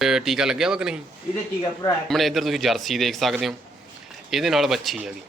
ਇਹ ਟੀਕਾ ਲੱਗਿਆ ਵਾ ਕਿ ਨਹੀਂ? ਇਹਦੇ ਟੀਕਾ ਭਰਾ ਸਾਹਮਣੇ ਇੱਧਰ ਤੁਸੀਂ ਜਰਸੀ ਦੇਖ ਸਕਦੇ ਹੋ। ਇਹਦੇ ਨਾਲ ਵੱਛੀ ਹੈਗੀ।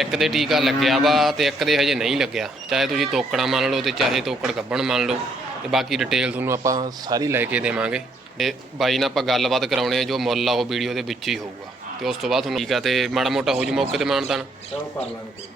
ਇੱਕ ਦੇ ਟੀਕਾ ਲੱਗਿਆ ਵਾ ਤੇ ਇੱਕ ਦੇ ਹਜੇ ਨਹੀਂ ਲੱਗਿਆ। ਚਾਹੇ ਤੁਸੀਂ ਤੋਕੜਾ ਮੰਨ ਲਓ ਤੇ ਚਾਹੇ ਤੋਕੜ ਗੱਬਣ ਮੰਨ ਲਓ। ਤੇ ਬਾਕੀ ਡਿਟੇਲ ਤੁਹਾਨੂੰ ਆਪਾਂ ਸਾਰੀ ਲੈ ਕੇ ਦੇਵਾਂਗੇ। ਤੇ ਬਾਈ ਨਾਲ ਆਪਾਂ ਗੱਲਬਾਤ ਕਰਾਉਣੇ ਆ ਜੋ ਮੁੱਲ ਆ ਉਹ ਵੀਡੀਓ ਦੇ ਵਿੱਚ ਹੀ ਹੋਊਗਾ। ਤੇ ਉਸ ਤੋਂ ਬਾਅਦ ਤੁਹਾਨੂੰ ਟੀਕਾ ਤੇ ਮਾੜਾ ਮੋਟਾ ਹੋ ਜੂ ਮੌਕੇ ਤੇ ਮਾਨਤਾਨ। ਸਭ ਕਰ ਲਾਂਗੇ। ਕੋਈ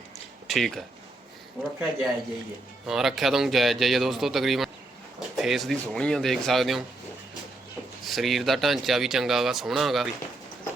ਠੀਕ ਹੈ। ਰੱਖਿਆ ਜਾਇ ਜਾਈਏ ਹਾਂ। ਰੱਖਿਆ ਤਾਂ ਜਾਇਜ਼ ਜਾਈਏ ਦੋਸਤੋ ਤਕਰੀਬਨ ਫੇਸ ਦੀ ਸੋਹਣੀ ਆ ਦੇਖ ਸਕਦੇ ਹੋ। ਸਰੀਰ ਦਾ ਢਾਂਚਾ ਵੀ ਚੰਗਾ ਵਾ, ਸੋਹਣਾ ਹੈਗਾ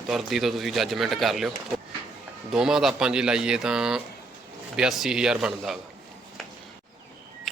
ਤੁਰਦੀ ਤੋਂ ਤੁਸੀਂ ਜੱਜਮੈਂਟ ਕਰ ਲਿਓ। ਦੋਵਾਂ ਦਾ ਆਪਾਂ ਜੇ ਲਾਈਏ ਤਾਂ 82000 ਬਣਦਾ ਹੈਗਾ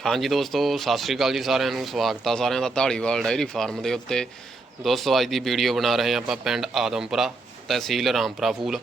ਹਾਂਜੀ ਦੋਸਤੋ, ਸਤਿ ਸ਼੍ਰੀ ਅਕਾਲ ਜੀ ਸਾਰਿਆਂ ਨੂੰ। ਸਵਾਗਤ ਆ ਸਾਰਿਆਂ ਦਾ ਢਾਲੀਵਾਲ ਡਾਇਰੀ ਫਾਰਮ ਦੇ ਉੱਤੇ। ਦੋਸਤੋ, ਅੱਜ ਦੀ ਵੀਡੀਓ ਬਣਾ ਰਹੇ ਹਾਂ ਆਪਾਂ ਪਿੰਡ ਆਦਮਪੁਰਾ, ਤਹਿਸੀਲ ਰਾਮਪੁਰਾ ਫੂਲ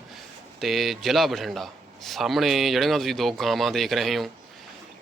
ਤੇ ਜ਼ਿਲ੍ਹਾ ਬਠਿੰਡਾ। ਸਾਹਮਣੇ ਜਿਹੜੀਆਂ ਤੁਸੀਂ ਦੋ ਗਾਵਾਂ ਦੇਖ ਰਹੇ ਹੋ,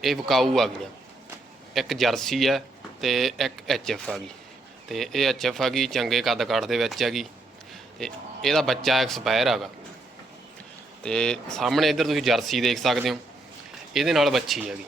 ਇਹ ਵਿਕਾਊ ਆ ਗਈਆਂ। ਇੱਕ ਜਰਸੀ ਹੈ ਤੇ ਇੱਕ ਐਚਐਫ ਆ ਗਈ। ਤੇ ਇਹ ਐਚਐਫ ਆ ਚੰਗੇ ਕੱਦ ਕਾਠ ਦੇ ਵਿੱਚ ਹੈਗੀ ਤੇ ਇਹਦਾ ਬੱਚਾ ਐਕਸਪਾਇਰ ਹੈਗਾ ਤੇ ਸਾਹਮਣੇ ਇੱਧਰ ਤੁਸੀਂ ਜਰਸੀ ਦੇਖ ਸਕਦੇ ਹੋ, ਇਹਦੇ ਨਾਲ ਬੱਚੀ ਹੈਗੀ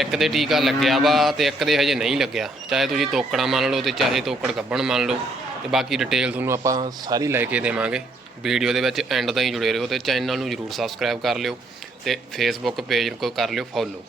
ਇੱਕ ਦੇ ਟੀਕਾ ਲੱਗਿਆ ਵਾ ਤੇ ਇੱਕ ਦੇ ਹਜੇ ਨਹੀਂ ਲੱਗਿਆ। ਚਾਹੇ ਤੁਸੀਂ ਤੋਕੜਾ ਮੰਨ ਲਓ ਤੇ ਚਾਹੇ ਤੋਕੜ ਗੱਬਣ ਮੰਨ ਲਓ ਤੇ ਬਾਕੀ ਡਿਟੇਲ ਤੁਹਾਨੂੰ ਆਪਾਂ ਸਾਰੀ ਲੈ ਕੇ ਦੇਵਾਂਗੇ। ਵੀਡੀਓ ਦੇ ਵਿੱਚ ਐਂਡ ਤਾਈਂ ਜੁੜੇ ਰਹੋ ਤੇ ਚੈਨਲ ਨੂੰ ਜਰੂਰ ਸਬਸਕ੍ਰਾਈਬ ਕਰ ਲਿਓ ਤੇ ਫੇਸਬੁੱਕ ਪੇਜ ਨੂੰ ਕਰ ਲਿਓ ਫੋਲੋ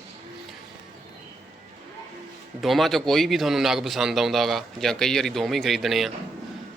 ਦੋਵਾਂ ਚੋਂ ਕੋਈ ਵੀ ਤੁਹਾਨੂੰ ਨਗ ਪਸੰਦ ਆਉਂਦਾਗਾ ਜਾਂ ਕਈ ਵਾਰੀ ਦੋਵੇਂ ਹੀ ਖਰੀਦਣੇ ਆ,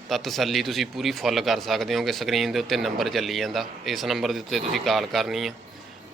ਤਾਂ ਤਸੱਲੀ ਤੁਸੀਂ ਪੂਰੀ ਫੁੱਲ ਕਰ ਸਕਦੇ ਹੋ ਕਿ ਸਕਰੀਨ ਦੇ ਉੱਤੇ ਨੰਬਰ ਚੱਲੀ ਜਾਂਦਾ। ਇਸ ਨੰਬਰ ਦੇ ਉੱਤੇ ਤੁਸੀਂ ਕਾਲ ਕਰਨੀ ਆ,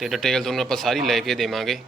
ਤੇ ਡਿਟੇਲ ਤੁਹਾਨੂੰ ਆਪਾਂ ਸਾਰੀ ਲੈ ਕੇ ਦੇਵਾਂਗੇ।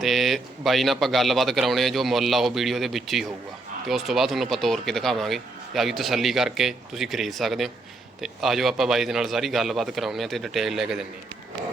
ਤੇ ਬਾਈ ਨਾਲ ਆਪਾਂ ਗੱਲਬਾਤ ਕਰਾਉਣੇ ਆ, ਜੋ ਮੁੱਲ ਆ ਉਹ ਵੀਡੀਓ ਦੇ ਵਿੱਚ ਹੀ ਹੋਊਗਾ। ਤੇ ਉਸ ਤੋਂ ਬਾਅਦ ਤੁਹਾਨੂੰ ਆਪਾਂ ਤੋਰ ਕੇ ਦਿਖਾਵਾਂਗੇ ਜਾਂ ਵੀ ਤਸੱਲੀ ਕਰਕੇ ਤੁਸੀਂ ਖਰੀਦ ਸਕਦੇ ਹੋ। ਤੇ ਆਜੋ ਆਪਾਂ ਬਾਈ ਦੇ ਨਾਲ ਸਾਰੀ ਗੱਲਬਾਤ ਕਰਾਉਣੇ ਆ ਤੇ ਡਿਟੇਲ ਲੈ ਕੇ ਦਿੰਨੇ ਆ।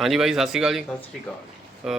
ਹਾਂਜੀ ਬਾਈ, ਸਤਿ ਸ਼੍ਰੀ ਅਕਾਲ ਜੀ। ਸਤਿ ਸ੍ਰੀ ਅਕਾਲ।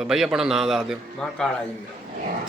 ਬਾਈ ਆਪਣਾ ਨਾਮ ਦੱਸ ਦਿਓ। ਮਾਂ ਕਾਲਾ ਜੀ।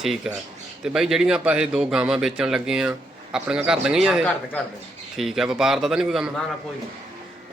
ਠੀਕ ਹੈ ਤੇ ਬਾਈ ਜਿਹੜੀਆਂ ਆਪਾਂ ਇਹ ਦੋ ਗਾਵਾਂ ਵੇਚਣ ਲੱਗੇ ਆ ਆਪਣੀਆਂ ਘਰ ਦੀਆਂ ਹੀ ਆ ਇਹ? ਘਰ ਦੇ ਘਰ ਦੇ। ਠੀਕ ਹੈ ਵਪਾਰ ਦਾ ਤਾਂ ਨਹੀਂ ਕੋਈ ਕੰਮ? ਨਾ ਨਾ ਕੋਈ ਨਹੀਂ।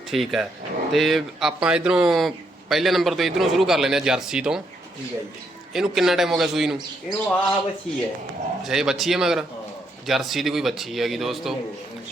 ਠੀਕ ਹੈ ਤੇ ਆਪਾਂ ਇਧਰੋਂ ਪਹਿਲੇ ਨੰਬਰ ਤੋਂ ਇਧਰੋਂ ਸ਼ੁਰੂ ਕਰ ਲੈਂਦੇ ਆ ਜਰਸੀ ਤੋਂ। ਠੀਕ ਹੈ ਜੀ। ਇਹਨੂੰ ਕਿੰਨਾ ਟਾਈਮ ਹੋ ਗਿਆ ਸੂਈ ਨੂੰ? ਇਹਨੂੰ ਆਹ ਬੱਚੀ ਹੈ। ਅੱਛਾ ਇਹ ਬੱਚੀ ਹੈ ਮਗਰ? ਹਾਂ। ਜਰਸੀ ਦੀ ਕੋਈ ਬੱਚੀ ਹੈਗੀ ਦੋਸਤੋ।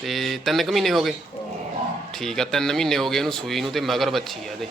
ਤੇ ਤਿੰਨ ਕੁ ਮਹੀਨੇ ਹੋ ਗਏ? ਠੀਕ ਹੈ ਤਿੰਨ ਮਹੀਨੇ ਹੋ ਗਏ ਇਹਨੂੰ ਸੂਈ ਨੂੰ ਤੇ ਮਗਰ ਬੱਚੀ ਹੈ ਇਹਦੇ।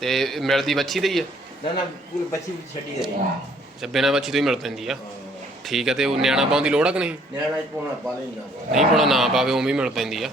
ਤੇ ਮਿਲਦੀ ਬੱਚੀ ਤੇ ਹੀ ਹੈ ਨਾ ਨਾ ਪੂਰੀ ਬੱਚੀ ਵੀ ਛੱਡੀ ਦੇ ਅੱਛਾ ਬਿਨਾਂ ਬੱਚੀ ਤੋਂ ਹੀ ਮਿਲ ਪੈਂਦੀ ਆ। ਠੀਕ ਹੈ ਤੇ ਉਹ ਨਿਆਣਾ ਪਾਉਣ ਦੀ ਲੋੜ ਆ ਕਿ ਨਹੀਂ? ਨਿਆਣਾ ਪੋਣਾ ਪਾ ਲੈਣਾ ਨਹੀਂ ਕੋਣਾ ਨਾ ਪਾਵੇ ਉਵੇਂ ਹੀ ਮਿਲ ਪੈਂਦੀ ਆ।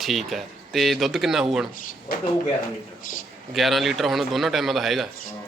ਠੀਕ ਹੈ ਤੇ ਦੁੱਧ ਕਿੰਨਾ ਹੋਊ ਹੁਣ? ਉਹ ਤਾਂ ਉਹ 11 ਲੀਟਰ। 11 ਲੀਟਰ ਹੁਣ ਦੋਨਾਂ ਟਾਈਮਾਂ ਦਾ ਹੈਗਾ। ਹਾਂ।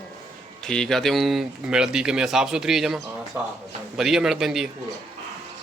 ਠੀਕ ਆ ਤੇ ਉਹ ਮਿਲਦੀ ਕਿਵੇਂ ਸਾਫ਼ ਸੁਥਰੀ ਹੈ ਜਮਾ? ਹਾਂ ਸਾਫ਼ ਹੈ ਵਧੀਆ ਮਿਲ ਪੈਂਦੀ ਹੈ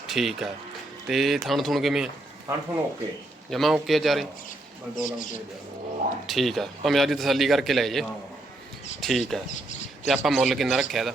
ਠੀਕ ਆ ਤੇ ਥਣ ਥੁਣ ਕਿਵੇਂ ਆ? ਹਣ ਫੋਨ ਓਕੇ। ਜਮਾ ਓਕੇ ਚਾਰੇ? ਠੀਕ ਆ ਭਾਵੇਂ ਆਦੀ ਤਸੱਲੀ ਕਰਕੇ ਲੈ ਜੇ। ਹਾਂ। ਠੀਕ ਆ। ਤੇ ਆਪਾਂ ਮੁੱਲ ਕਿੰਨਾ ਰੱਖਿਆ ਇਹਦਾ?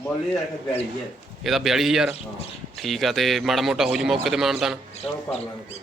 ਮੋਲੀ ਰੱਖ 42 ਹੈ ਇਹਦਾ 42000 ਹਾਂ। ਠੀਕ ਆ ਤੇ ਮਾੜਾ ਮੋਟਾ ਹੋ ਜੂ ਮੌਕੇ ਤੇ ਮਾਨਤਾਨ? ਸਭ ਕਰ ਲਾਂਗੇ ਕੋਈ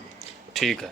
ਠੀਕ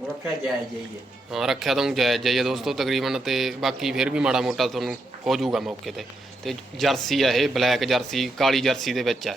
ਹੁਣ ਰੱਖਿਆ ਜਾਇ ਜਾਈਏ ਹਾਂ। ਰੱਖਿਆ ਤਾਂ ਜਾਇਜ਼ ਜਾਈਏ ਦੋਸਤੋ ਤਕਰੀਬਨ ਤੇ ਬਾਕੀ ਫਿਰ ਵੀ ਮਾੜਾ ਮੋਟਾ ਤੁਹਾਨੂੰ ਹੋ ਜਾਊਗਾ ਮੌਕੇ ਤੇ। ਤੇ ਜਰਸੀ ਆ ਇਹ ਬਲੈਕ ਜਰਸੀ ਕਾਲੀ ਜਰਸੀ ਦੇ ਵਿੱਚ ਆ।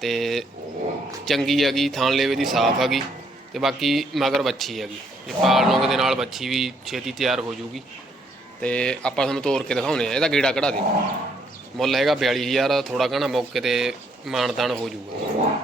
ਤੇ ਚੰਗੀ ਹੈਗੀ ਥਾਣ ਲੇਵੇ ਦੀ ਸਾਫ਼ ਹੈਗੀ ਤੇ ਬਾਕੀ ਮਗਰ ਬੱਚੀ ਹੈਗੀ। ਜੇ ਪਾਲ ਲੋਗੇ ਦੇ ਨਾਲ ਬੱਚੀ ਵੀ ਛੇਤੀ ਤਿਆਰ ਹੋ ਜਾਊਗੀ ਤੇ ਆਪਾਂ ਤੁਹਾਨੂੰ ਤੋੜ ਕੇ ਦਿਖਾਉਨੇ ਆ ਇਹਦਾ ਗੇੜਾ ਕਢਾ ਦੇ। ਮੁੱਲ ਹੈਗਾ 42000 ਥੋੜਾ ਘਣਾ ਮੌਕੇ ਤੇ ਮਾਨਤਾਨ ਹੋ ਜਾਊਗਾ।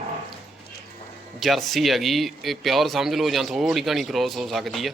ਜਰਸੀ ਹੈਗੀ, ਇਹ ਪਿਓਰ ਸਮਝ ਲਓ ਜਾਂ ਥੋੜੀ ਘਣੀ ਕ੍ਰੋਸ ਹੋ ਸਕਦੀ ਆ,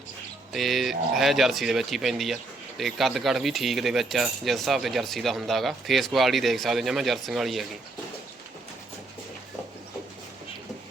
ਤੇ ਹੈ ਜਰਸੀ ਦੇ ਵਿੱਚ ਹੀ ਪੈਂਦੀ ਆ। ਤੇ ਕੱਦ ਕੱਦ ਵੀ ਠੀਕ ਦੇ ਵਿੱਚ ਆ, ਜਿਸ ਹਿਸਾਬ ਤੇ ਜਰਸੀ ਦਾ ਹੁੰਦਾਗਾ ਫੇਸ ਕੁਆਲਿਟੀ ਦੇਖ ਸਕਦੇ ਹੋ ਜਿਵੇਂ ਜਰਸੀਆਂ ਵਾਲੀ ਹੈਗੀ।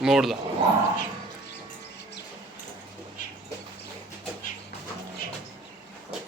ਮੋੜ ਦਾ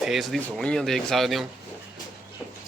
ਫੇਸ ਦੀ ਸੋਹਣੀ ਆ ਦੇਖ ਸਕਦੇ ਹੋ।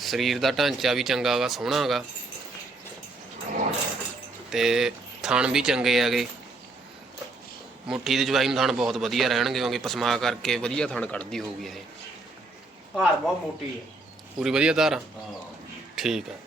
ਸਰੀਰ ਦਾ ਢਾਂਚਾ ਵੀ ਚੰਗਾ ਵਾ ਸੋਹਣਾ ਹੈਗਾ ਤੇ ਥਣ ਵੀ ਚੰਗੇ ਹੈਗੇ। ਮੁੱਠੀ ਦੀ ਜਵਾਈ ਨੂੰ ਥਣ ਬਹੁਤ ਵਧੀਆ ਰਹਿਣਗੇ ਕਿਉਂਕਿ ਪਸਮਾ ਕਰਕੇ ਵਧੀਆ ਥਣ ਕੱਢਦੀ ਹੋਊਗੀ ਇਹ। ਭਾਰ ਬਹੁਤ ਮੋਟੀ ਹੈ ਪੂਰੀ ਵਧੀਆ ਧਾਰ ਆ? ਹਾਂ। ਠੀਕ ਹੈ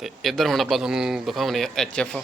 ਤੇ ਇੱਧਰ ਹੁਣ ਆਪਾਂ ਤੁਹਾਨੂੰ ਦਿਖਾਉਨੇ ਆ ਐਚ ਐਫ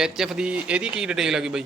ਐਚ ਐਫ ਦੀ ਇਹਦੀ ਕੀ ਡਿਟੇਲ ਹੈਗੀ ਬਾਈ?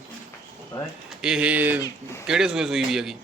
ਇਹ ਕਿਹੜੇ ਸੂਏ ਸੂਈ ਵੀ ਹੈਗੀ?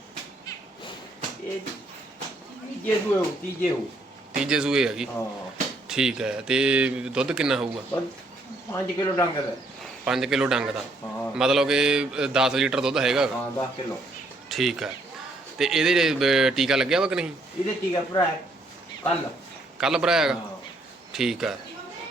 ਇਹ ਤੀਜੇ ਹੋਏ ਤੀਜੇ ਹੋ ਤੀਜੇ ਸੂਏ ਹੈਗੀ। ਹਾਂ। ਠੀਕ ਹੈ ਤੇ ਦੁੱਧ ਕਿੰਨਾ ਹੋਊਗਾ? ਬਸ 5 ਕਿਲੋ ਡੰਗ ਦਾ 5 ਕਿਲੋ ਡੰਗ ਦਾ। ਹਾਂ। ਮਤਲਬ ਕਿ 10 ਲੀਟਰ ਦੁੱਧ ਹੈਗਾ? ਹਾਂ 10 ਕਿਲੋ। ਠੀਕ ਹੈ। ਤੇ ਇਹਦੇ ਅਹ, ਟੀਕਾ ਲੱਗਿਆ ਵਾ ਕਿ ਨਹੀਂ? ਇਹਦੇ ਟੀਕਾ ਭਰਾ ਕੱਲ। ਕੱਲ ਭਰਾਇਆ ਹੈਗਾ? ਹਾਂ। ਠੀਕ ਹੈ।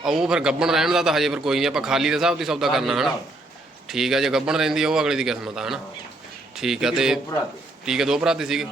ਆ ਉਹ ਫਿਰ ਗੱਬਣ ਰਹਿਣ ਦਾ ਤਾਂ ਹਜੇ ਫਿਰ ਕੋਈ ਨਹੀਂ ਆਪਾਂ ਖਾਲੀ ਦੇ ਹਿਸਾਬ ਦੀ ਸੌਦਾ ਕਰਨਾ ਹਨਾ? ਠੀਕ ਹੈ ਜੇ ਗੱਬਣ ਰਹਿੰਦੀ ਆ, ਉਹ ਅਗਲੇ ਦੀ ਕਿਸਮਤ ਆ ਹਨਾ? ਠੀਕ ਹੈ ਤੇ ਠੀਕ ਹੈ ਦੋ ਭਰਾ ਤੇ ਸੀਗੇ?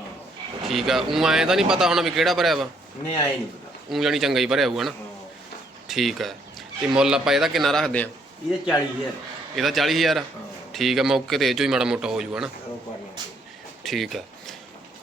ਠੀਕ ਆ ਉਹ ਐਂ ਤਾਂ ਨਹੀਂ ਪਤਾ ਹੋਣਾ ਵੀ ਕਿਹੜਾ ਭਰਿਆ ਵਾ। ਨਹੀਂ ਆਈ ਨਹੀਂ ਪਤਾ। ਉਹ ਜਾਨੀ ਚੰਗਾ ਹੀ ਭਰਿਆ ਹੋਊਗਾ ਨਾ ਠੀਕ ਹੈ ਤੇ ਮੁੱਲ ਆਪਾਂ ਇਹਦਾ ਕਿੰਨਾ ਰੱਖਦੇ ਆ? ਇਹਦੇ 40000 ਇਹਦਾ 40000 ਆ? ਹਾਂ। ਠੀਕ ਹੈ ਮੌਕੇ ਤੇ ਇਹ ਚੋਂ ਹੀ ਮਾੜਾ ਮੋਟਾ ਹੋ ਜਾਊਗਾ ਨਾ ਠੀਕ ਹੈ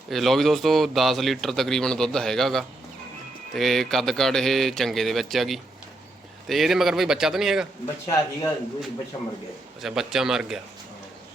ਇਹ ਲਓ ਵੀ ਦੋਸਤੋ 10 ਲੀਟਰ ਤਕਰੀਬਨ ਦੁੱਧ ਹੈਗਾਗਾ ਤੇ ਕੱਦ ਕਾਠ ਇਹ ਚੰਗੇ ਦੇ ਵਿੱਚ ਹੈਗੀ ਤੇ ਇਹਦੇ ਮਗਰ ਬਈ ਬੱਚਾ ਤਾਂ ਨਹੀਂ ਹੈਗਾ? ਬੱਚਾ ਸੀਗਾ ਦੂਜ ਬੱਚਾ ਮਰ ਗਿਆ। ਅੱਛਾ ਬੱਚਾ ਮਰ ਗਿਆ।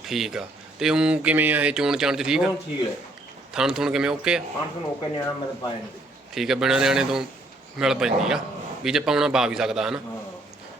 ਠੀਕ ਆ। ਤੇ ਉਹ ਕਿਵੇਂ ਆ ਇਹ ਚੋਣ ਚਾਣ ਚ ਠੀਕ ਆ? ਹੁਣ ਠੀਕ ਹੈ ਥਣ ਥੁਣ ਕਿਵੇਂ ਓਕੇ ਆ? 500 ਨੋਕੇ ਨਿਆਣਾ ਮੈਂ ਤਾਂ ਪਾਇਆ ਨਹੀਂ ਠੀਕ ਆ ਬਿਨਾਂ ਨਿਆਣੇ ਤੋਂ ਮਿਲ ਪੈਂਦੀ ਆ। ਵੀ ਜੇ ਪਾਉਣਾ ਪਾ ਵੀ ਸਕਦਾ ਹਨਾ? ਹਾਂ।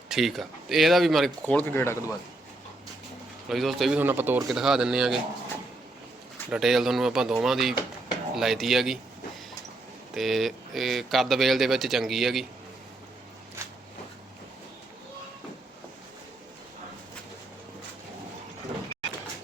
ਠੀਕ ਆ। ਤੇ ਇਹਦਾ ਵੀ ਮਾਰੇ ਖੋਲ ਕੇ ਗੇੜਾ ਕਦਵਾ ਲਓ ਜੀ ਦੋਸਤੋ ਇਹ ਵੀ ਤੁਹਾਨੂੰ ਆਪਾਂ ਤੋੜ ਕੇ ਦਿਖਾ ਦਿੰਨੇ ਆਗੇ। ਡਿਟੇਲ ਤੁਹਾਨੂੰ ਆਪਾਂ ਦੋਵਾਂ ਦੀ ਲਾਈਤੀ ਹੈਗੀ। ਤੇ ਇਹ ਕੱਦ ਵੇਲ ਦੇ ਵਿੱਚ ਚੰਗੀ ਹੈਗੀ।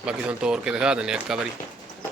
ਬਾਕੀ ਤੁਹਾਨੂੰ ਤੋਰ ਕੇ ਦਿਖਾ ਦਿੰਦੇ ਆ ਇੱਕ ਵਾਰੀ।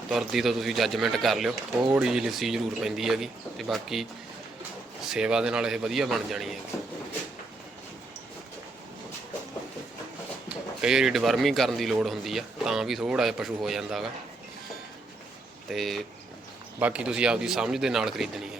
ਤੁਰਦੀ ਤੋਂ ਤੁਸੀਂ ਜੱਜਮੈਂਟ ਕਰ ਲਿਓ। ਥੋੜੀ ਜਿਹੀ ਲਿੱਸੀ ਜ਼ਰੂਰ ਪੈਂਦੀ ਹੈਗੀ ਤੇ ਬਾਕੀ ਸੇਵਾ ਦੇ ਨਾਲ ਇਹ ਵਧੀਆ ਬਣ ਜਾਣੀ ਹੈਗੀ। ਕਈ ਵਾਰੀ ਡਿਵਰਮਿੰਗ ਕਰਨ ਦੀ ਲੋੜ ਹੁੰਦੀ ਆ, ਤਾਂ ਵੀ ਥੋੜਾ ਜਿਹਾ ਪਸ਼ੂ ਹੋ ਜਾਂਦਾ ਹੈਗਾ। ਤੇ ਬਾਕੀ ਤੁਸੀਂ ਆਪਦੀ ਸਮਝ ਦੇ ਨਾਲ ਖਰੀਦਣੀ ਹੈਗੀ।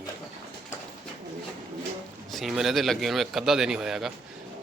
ਸੀਮਨ ਇਹਦੇ ਲੱਗੇ ਨੂੰ ਇੱਕ ਅੱਧਾ ਦਿਨ ਹੀ ਹੋਇਆ ਹੈਗਾ।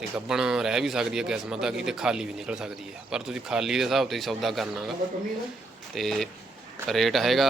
ਤੇ ਗੱਬਣ ਰਹਿ ਵੀ ਸਕਦੀ ਹੈ ਕਿਸਮਤ ਦਾ ਕੀ ਤੇ ਖਾਲੀ ਵੀ ਨਿਕਲ ਸਕਦੀ ਹੈ। ਪਰ ਤੁਸੀਂ ਖਾਲੀ ਦੇ ਹਿਸਾਬ ਤੇ ਹੀ ਸੌਦਾ ਕਰਨਾ ਹੈਗਾ ਤੇ ਰੇਟ ਹੈਗਾ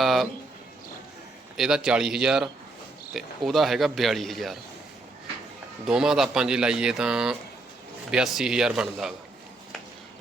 ਇਹਦਾ 40000 ਤੇ ਉਹਦਾ ਹੈਗਾ 42000 ਦੋਵਾਂ ਦਾ ਆਪਾਂ ਜੇ ਲਾਈਏ ਤਾਂ 82000 ਬਣਦਾ ਹੈਗਾ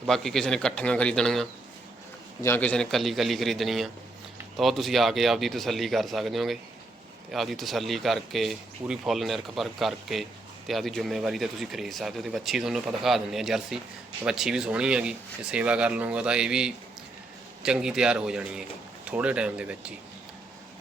ਬਾਕੀ ਕਿਸੇ ਨੇ ਇਕੱਠੀਆਂ ਖਰੀਦਣੀਆਂ ਜਾਂ ਕਿਸੇ ਨੇ ਕੱਲੀ ਕੱਲੀ ਖਰੀਦਣੀ ਆ, ਤਾਂ ਉਹ ਤੁਸੀਂ ਆ ਕੇ ਆਪਦੀ ਤਸੱਲੀ ਕਰ ਸਕਦੇ ਹੋਗੇ। ਤੇ ਆਪਦੀ ਤਸੱਲੀ ਕਰਕੇ, ਪੂਰੀ ਫੁੱਲ ਨਿਰਖ ਪਰ ਕਰਕੇ ਤੇ ਆਪਦੀ ਜ਼ਿੰਮੇਵਾਰੀ ਤੇ ਤੁਸੀਂ ਖਰੀਦ ਸਕਦੇ ਹੋ ਤੇ ਵੱਛੀ ਤੁਹਾਨੂੰ ਆਪਾਂ ਦਿਖਾ ਦਿੰਦੇ ਆ ਜਰਸੀ ਤੇ ਵੱਛੀ ਵੀ ਸੋਹਣੀ ਹੈਗੀ ਤੇ ਸੇਵਾ ਕਰ ਲਵਾਂਗਾ ਤਾਂ ਇਹ ਵੀ ਚੰਗੀ ਤਿਆਰ ਹੋ ਜਾਣੀ ਹੈਗੀ ਥੋੜੇ ਟਾਈਮ ਦੇ ਵਿੱਚ ਹੀ।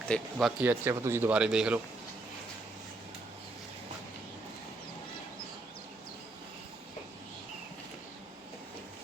ਤੇ ਬਾਕੀ ਐਚਐਫ ਤੁਸੀਂ ਦੁਬਾਰੇ ਦੇਖ ਲਓ।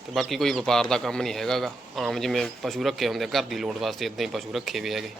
ਤੇ ਬਾਕੀ ਕੋਈ ਵਪਾਰ ਦਾ ਕੰਮ ਨਹੀਂ ਹੈਗਾਗਾ ਆਮ ਜਿਵੇਂ ਪਸ਼ੂ ਰੱਖੇ ਹੁੰਦੇ ਆ, ਘਰ ਦੀ ਲੋੜ ਵਾਸਤੇ ਇਦਾਂ ਹੀ ਪਸ਼ੂ ਰੱਖੇ ਹੋਏ ਹੈਗੇ।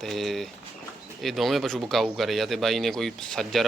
ਤੇ ਇਹ ਦੋਵੇਂ ਪਸ਼ੂ ਬਕਾਊ ਕਰੇ ਆ ਤੇ ਬਾਈ ਨੇ ਕੋਈ ਸੱਜਰ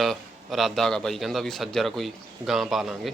ਇਰਾਦਾ ਹੈਗਾ ਬਾਈ ਕਹਿੰਦਾ ਵੀ ਸੱਜਰ ਕੋਈ ਗਾਂ ਪਾ ਲਾਂਗੇ,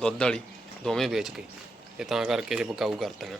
ਦੁੱਧ ਵਾਲੀ, ਦੋਵੇਂ ਵੇਚ ਕੇ। ਇਹ ਤਾਂ ਕਰਕੇ ਇਹ ਬਕਾਊ ਕਰਤੀਆਂ।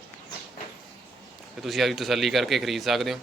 ਤੇ ਤੁਸੀਂ ਆਪਦੀ ਤਸੱਲੀ ਕਰਕੇ ਖਰੀਦ ਸਕਦੇ ਹੋ।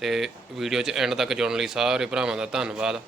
ਤੇ ਵੀਡੀਓ 'ਚ ਐਂਡ ਤੱਕ ਜੁੜਨ ਲਈ ਸਾਰੇ ਭਰਾਵਾਂ ਦਾ ਧੰਨਵਾਦ।